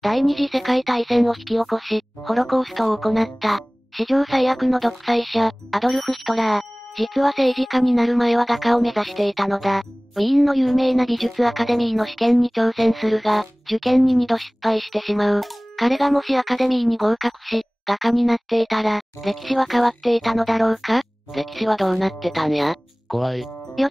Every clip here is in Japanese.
第二次世界大戦を引き起こし、ホロコーストを行った。史上最悪の独裁者、アドルフ・ヒトラー。実は政治家になる前は画家を目指していたのだ。ウィーンの有名な美術アカデミーの試験に挑戦するが、受験に2度失敗してしまう。彼がもしアカデミーに合格し、画家になっていたら、歴史は変わっていたのだろうか？歴史はどうなってたんや？怖い。余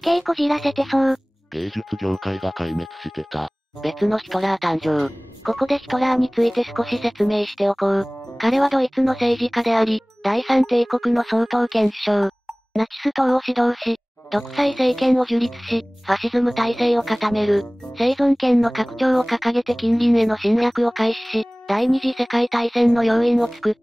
計こじらせてそう。芸術業界が壊滅してた。別のヒトラー誕生。ここでヒトラーについて少し説明しておこう。彼はドイツの政治家であり、第三帝国の総統権首相。ナチス党を指導し、独裁政権を樹立し、ファシズム体制を固める、生存権の拡張を掲げて近隣への侵略を開始し、第二次世界大戦の要因を作っ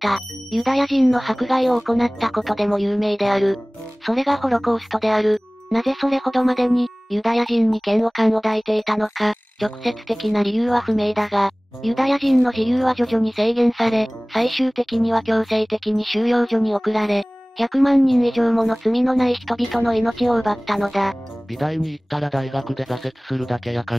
た、ユダヤ人の迫害を行ったことでも有名である。それがホロコーストである。なぜそれほどまでに、ユダヤ人に嫌悪感を抱いていたのか、直接的な理由は不明だが、ユダヤ人の自由は徐々に制限され、最終的には強制的に収容所に送られ、100万人以上もの罪のない人々の命を奪ったのだ。美大に行ったら大学で挫折するだけやか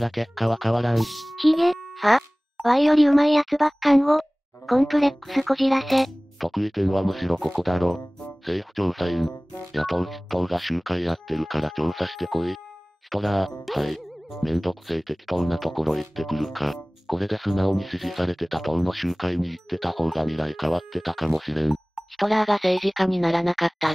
ら結果は変わらん。ヒゲは？ワイより上手いやつばっかんを？コンプレックスこじらせ。得意点はむしろここだろ。政府調査員。野党筆頭が集会やってるから調査してこい。ヒトラー、はい。めんどくせえ適当なところ行ってくるか。これで素直に支持されてた党の集会に行ってた方が未来変わってたかもしれん。ヒトラーが政治家にならなかった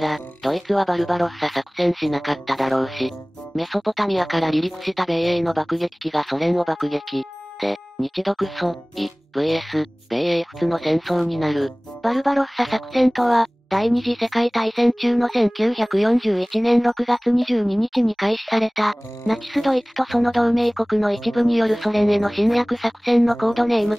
ら、ドイツはバルバロッサ作戦しなかっただろうし、メソポタミアから離陸した米英の爆撃機がソ連を爆撃。で、日独ソ、イ、VS、米英仏の戦争になる。バルバロッサ作戦とは、第二次世界大戦中の1941年6月22日に開始された、ナチスドイツとその同盟国の一部によるソ連への侵略作戦のコードネーム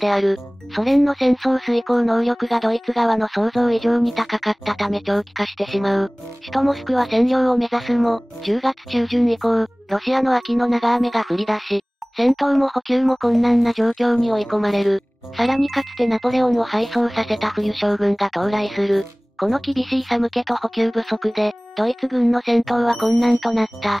である。ソ連の戦争遂行能力がドイツ側の想像以上に高かったため長期化してしまう。首都モスクは占領を目指すも、10月中旬以降、ロシアの秋の長雨が降り出し、戦闘も補給も困難な状況に追い込まれる。さらにかつてナポレオンを敗走させた冬将軍が到来する。この厳しい寒気と補給不足で、ドイツ軍の戦闘は困難となった。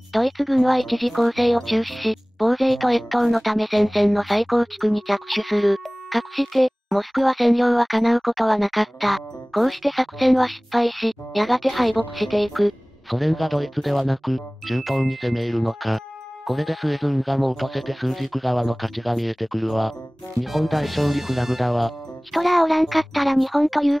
ドイツ軍は一時攻勢を中止し、防勢と越冬のため戦線の再構築に着手する。かくして、モスクワ占領は叶うことはなかった。こうして作戦は失敗し、やがて敗北していく。ソ連がドイツではなく、中東に攻め入るのか。これでスエズ運河も落とせて数軸側の勝ちが見えてくるわ。日本大勝利フラグだわ。ヒトラーおらんかったら日本と友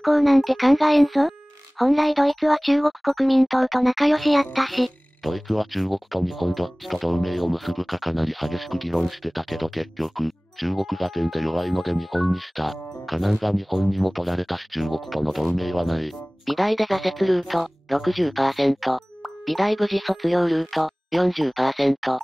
好なんて考えんぞ。本来ドイツは中国国民党と仲良しやったし。ドイツは中国と日本どっちと同盟を結ぶかかなり激しく議論してたけど結局、中国が点で弱いので日本にした。カナンが日本にも取られたし中国との同盟はない。美大で挫折ルート、60%。美大無事卒業ルート、40%。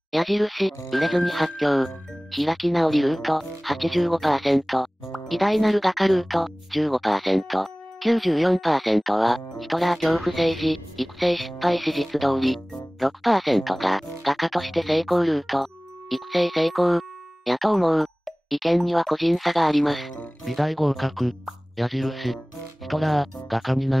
矢印、売れずに発狂。開き直りルート、85%。偉大なる画家ルート、15%。94%は、ヒトラー恐怖政治、育成失敗史実通り。6%が、画家として成功ルート。育成成功。やと思う。意見には個人差があります。美大合格。矢印。ヒトラー、画家にな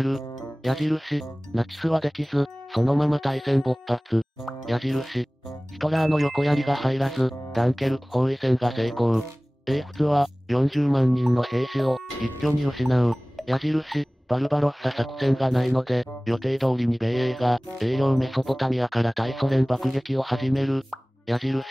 る。矢印。ナチスはできず、そのまま大戦勃発。矢印。ヒトラーの横槍が入らず、ダンケルク包囲戦が成功。英仏は、40万人の兵士を、一挙に失う。矢印、バルバロッサ作戦がないので、予定通りに米英が、栄養メソポタミアから対ソ連爆撃を始める。矢印、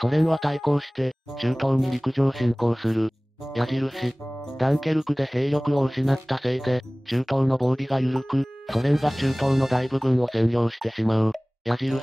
ソ連は対抗して、中東に陸上侵攻する。矢印、ダンケルクで兵力を失ったせいで、中東の防備が緩く、ソ連が中東の大部分を占領してしまう。矢印、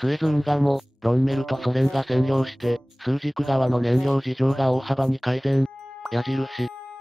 スエズ運河も、ロンメルとソ連が占領して、数軸側の燃料事情が大幅に改善。矢印、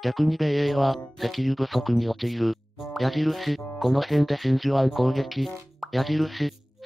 逆に米英は、石油不足に陥る。矢印、この辺で真珠湾攻撃。矢印、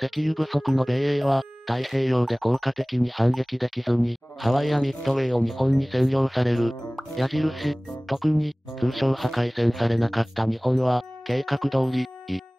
石油不足の米英は、太平洋で効果的に反撃できずに、ハワイやミッドウェイを日本に占領される。矢印、特に、通称破壊戦されなかった日本は、計画通り、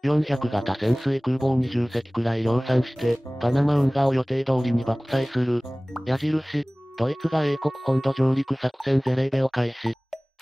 400型潜水空母を20隻くらい量産して、パナマ運河を予定通りに爆砕する。矢印、ドイツが英国本土上陸作戦ゼレーベを開始。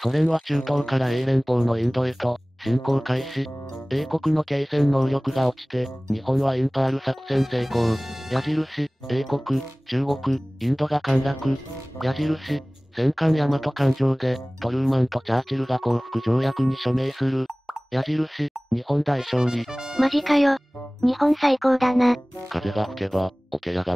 ソ連は中東から英連邦のインドへと、侵攻開始。英国の継戦能力が落ちて、日本はインパール作戦成功。矢印、英国、中国、インドが陥落。矢印、戦艦大和艦上で、トルーマンとチャーチルが降伏条約に署名する。矢印、日本大勝利。マジかよ。日本最高だな。風が吹けば、オケヤが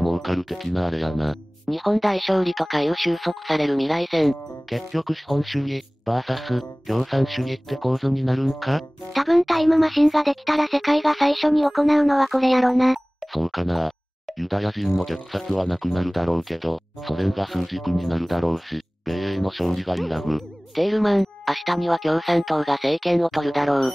儲かる的なあれやな。日本大勝利とかいう収束される未来戦。結局資本主義、バーサス、共産主義って構図になるんか？多分タイムマシンができたら世界が最初に行うのはこれやろな。そうかな。ユダヤ人の虐殺はなくなるだろうけど、ソ連が数軸になるだろうし、米英の勝利が揺らぐ。テールマン、明日には共産党が政権を取るだろう。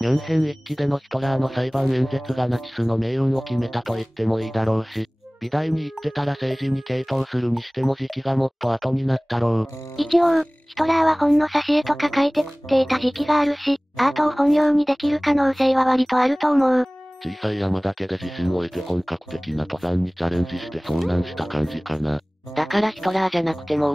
ミュンヘン一致でのヒトラーの裁判演説がナチスの命運を決めたと言ってもいいだろうし、美大に行ってたら政治に傾倒するにしても時期がもっと後になったろう。一応、ヒトラーは本の挿絵とか書いて食っていた時期があるし、アートを本用にできる可能性は割とあると思う。小さい山だけで自信を得て本格的な登山にチャレンジして遭難した感じかな。だからヒトラーじゃなくても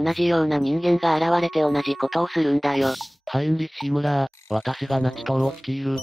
同じような人間が現れて同じことをするんだよ。ハインリッシラー、私がナチ党を率いる。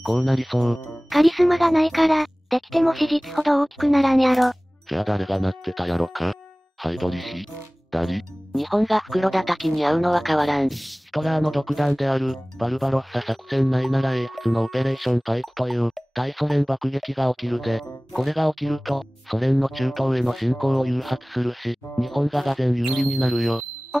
こうなりそう。カリスマがないから、できても史実ほど大きくならんやろ。じゃあ誰がなってたやろか？ハイドリヒダリ日本が袋叩きに合うのは変わらん。ヒトラーの独断である、バルバロッサ作戦内なら英仏のオペレーションパイクという、大ソ連爆撃が起きるで、これが起きると、ソ連の中東への侵攻を誘発するし、日本ががぜ有利になるよ。オ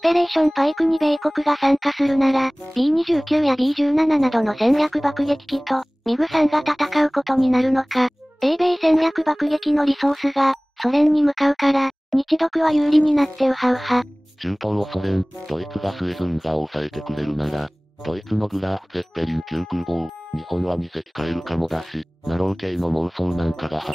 ペレーションパイクに米国が参加するなら、B29 や B17 などの戦略爆撃機と、ミグさんが戦うことになるのか。英米戦略爆撃のリソースが、ソ連に向かうから、日独は有利になってウハウハ。中東をソ連、ドイツがスエズ運河を抑えてくれるなら、ドイツのグラーフ・ゼッペリン級空母日本は2隻買えるかもだし、ナロー系の妄想なんかがは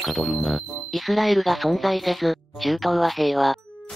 かどるな。イスラエルが存在せず、中東は平和。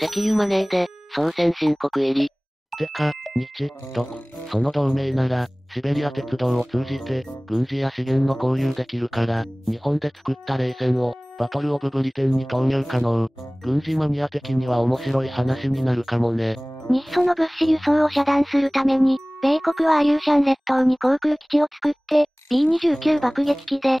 石油マネーで、総先進国入り。てか、日、独、その同盟なら、シベリア鉄道を通じて、軍事や資源の交流できるから、日本で作った冷戦を、バトルオブブリテンに投入可能。軍事マニア的には面白い話になるかもね。日ソの物資輸送を遮断するために、米国はアリューシャン列島に航空基地を作って、B29 爆撃機で、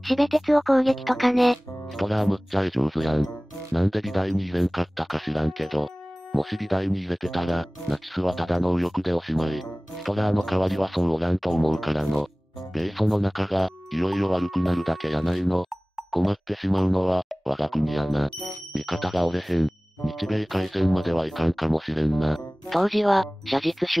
シベ鉄を攻撃とかね。ヒトラーむっちゃい上手やん。なんで美大に入れんかったか知らんけど。もし美大に入れてたら、ナチスはただ能力でおしまい。ヒトラーの代わりはそうおらんと思うからの。米ソの仲が、いよいよ悪くなるだけやないの。困ってしまうのは、我が国やな。味方が折れへん。日米開戦まではいかんかもしれんな。当時は、写実主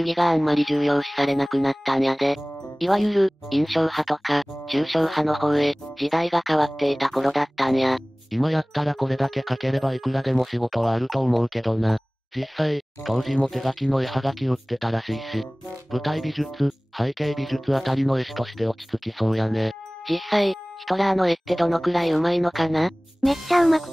義があんまり重要視されなくなったんやで。いわゆる、印象派とか、抽象派の方へ、時代が変わっていた頃だったんや。今やったらこれだけ書ければいくらでも仕事はあると思うけどな。実際、当時も手書きの絵はがき売ってたらしいし、舞台美術、背景美術あたりの絵師として落ち着きそうやね。実際、ヒトラーの絵ってどのくらい上手いのかな？めっちゃ上手く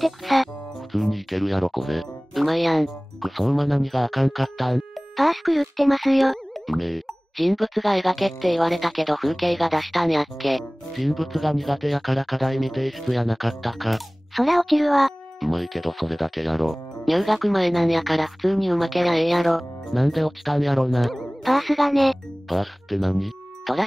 て草。普通にいけるやろこれ。うまいやん。クソ馬何があかんかったんパース狂ってますよ。うめえ。人物が描けって言われたけど風景が出したんやっけ？人物が苦手やから課題未提出やなかったか。そら落ちるわ。うまいけどそれだけやろ。入学前なんやから普通にうまけりゃええやろ。なんで落ちたんやろな。パースがね。パースって何？トラ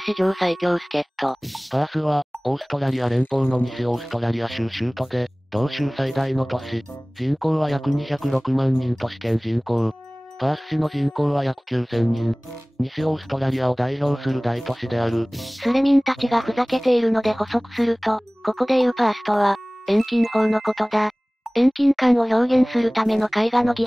史上最強助っ人。パースは、オーストラリア連邦の西オーストラリア州州都で、同州最大の都市。人口は約206万人都市圏人口。パース市の人口は約9000人。西オーストラリアを代表する大都市である。スレミンたちがふざけているので補足すると、ここで言うパースとは、遠近法のことだ。遠近感を表現するための絵画の技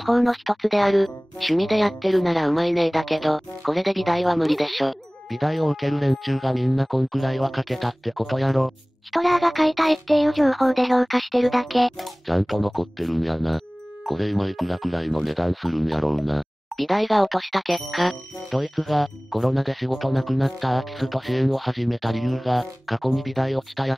法の一つである。趣味でやってるならうまいねえだけど、これで美大は無理でしょ。美大を受ける連中がみんなこんくらいは書けたってことやろ。ヒトラーが描いた絵っていう情報で評価してるだけ。ちゃんと残ってるんやな。これ今いくらくらいの値段するんやろうな。美大が落とした結果、ドイツが、コロナで仕事なくなったアーティスト支援を始めた理由が、過去に美大落ちたや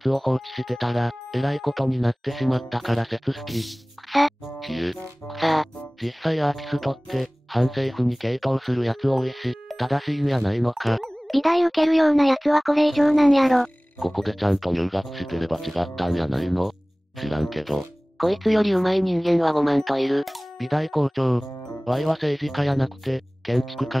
つを放置してたら、えらいことになってしまったから説好き。草。ちえ。草。実際アーティストって、反政府に傾倒するやつ多いし、正しいんやないのか。美大受けるようなやつはこれ以上なんやろ。ここでちゃんと入学してれば違ったんやないの？知らんけど。こいつより上手い人間は5万といる。美大校長。Y は政治家やなくて、建築家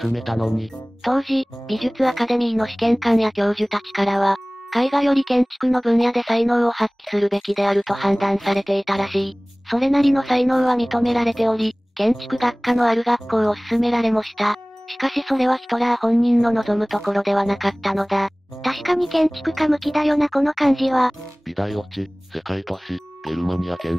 進めたのに。当時、美術アカデミーの試験官や教授たちからは、絵画より建築の分野で才能を発揮するべきであると判断されていたらしい。それなりの才能は認められており、建築学科のある学校を勧められもした。しかしそれはヒトラー本人の望むところではなかったのだ。確かに建築家向きだよなこの感じは。美大落ち、世界都市、ゲルマニア建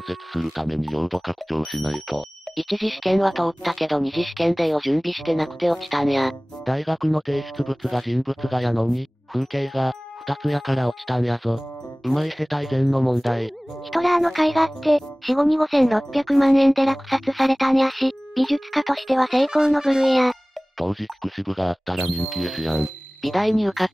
設するために領土拡張しないと。一次試験は通ったけど二次試験でを準備してなくて落ちたんや。大学の提出物が人物画やのに、風景が、二つやから落ちたんやぞ。うまい下手以前の問題。ヒトラーの絵画って、死後に5600万円で落札されたんやし、美術家としては成功の部類や。当時福祉部があったら人気絵師やん。美大に受かっ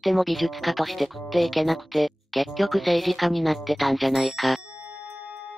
ても美術家として食っていけなくて、結局政治家になってたんじゃないか。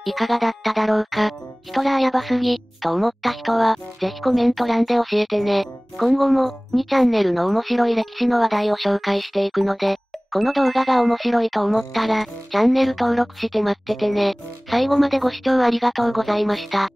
いかがだっただろうかヒトラーやばすぎ、と思った人は、ぜひコメント欄で教えてね。今後も、2チャンネルの面白い歴史の話題を紹介していくので、この動画が面白いと思ったら、チャンネル登録して待っててね。最後までご視聴ありがとうございました。